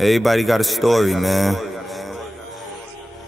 Everybody got a story, man.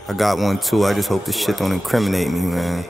I got one too. I just hope this shit don't incriminate me, man.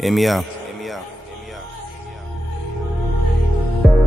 Hear me out.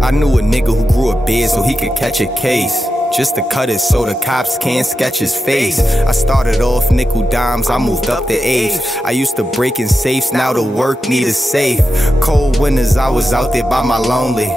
I knew a nigga who grew a beard so he could catch a case. Just to cut it so the cops can't sketch his face. I started off nickel dimes, I moved up to eighth. I used to break in safes, now the work need a safe. Cold winters, I was out there by my lonely.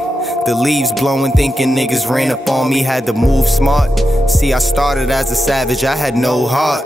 The leaves blowing, thinking niggas ran up on me, had to move smart. See, I started as a savage, I had no heart.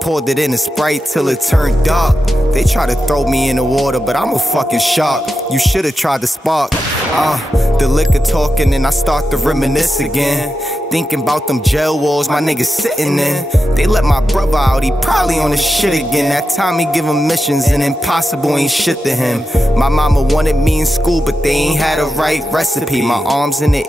Poured it in a sprite till it turned dark. They try to throw me in the water, but I'm a fucking shark. You should've tried to spark. Uh, the liquor talking and I start to reminisce again. Thinking about them jail walls my niggas sitting in. They let my brother out, he probably on the shit again. That time he give him missions and impossible ain't shit to him. My mama wanted me in school, but they ain't had a right recipe. My arms in the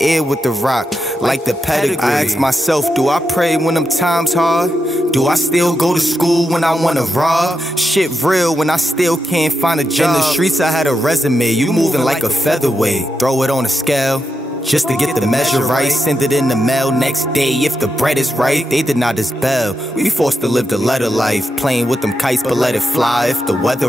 air with the rock, like the pedigree. I ask myself, do I pray when them times hard? Do I still go to school when I wanna rob? Shit real when I still can't find a job. In the streets, I had a resume. You moving like a featherweight. Throw it on a scale. Just to get the measure right, send it in the mail next day if the bread is right. They did not dispel. We forced to live the letter life, playing with them kites, but let it fly if the weather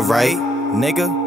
right, nigga.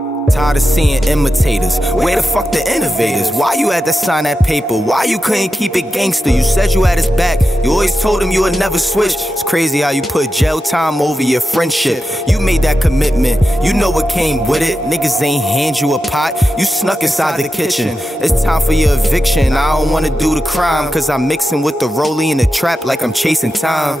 Tired of seeing imitators. Where the fuck the innovators? Why you had to sign that paper? Why you couldn't keep it gangster? You said you had his back. You always told him you would never switch. It's crazy how you put jail time over your friendship. You made that commitment. You know what came with it. Niggas ain't hand you a pot. You snuck inside the kitchen. It's time for your eviction. I don't wanna do the crime. Cause I'm mixing with the rollie in the trap like I'm chasing time.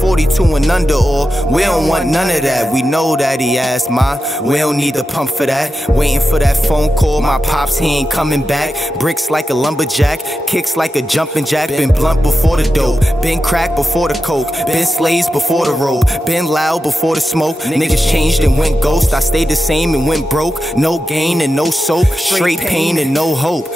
42 and under, or we don't want none of that. We know that he asked my, we don't need the pump for that. Waiting for that phone call, my pops, he ain't coming back. Bricks like a lumberjack, kicks like a jumping jack. Been blunt before the dope, been crack before the coke, been slaves before the rope, been loud before the smoke. Niggas changed and went ghost, I stayed the same and went broke. No gain and no soap, straight pain and no hope.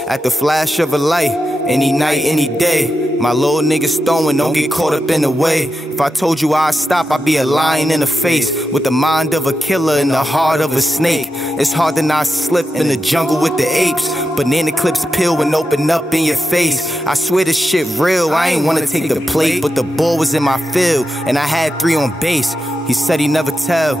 At the flash of a light, any night, any day. My little niggas throwing, don't get caught up in the way. If I told you I'd stop, I'd be a lion in the face. With the mind of a killer and the heart of a snake. It's hard to not slip in the jungle with the apes. Banana clips peel and open up in your face. I swear this shit real, I ain't wanna take the plate. But the ball was in my field, and I had three on base. He said he never tell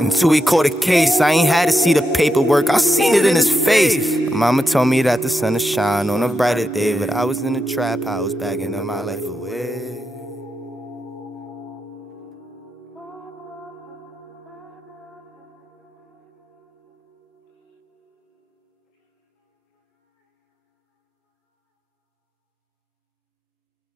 until he caught a case. I ain't had to see the paperwork, I seen it in his face. Mama told me that the sun will shine on a brighter day, but I was in a trap house bagging up my life away.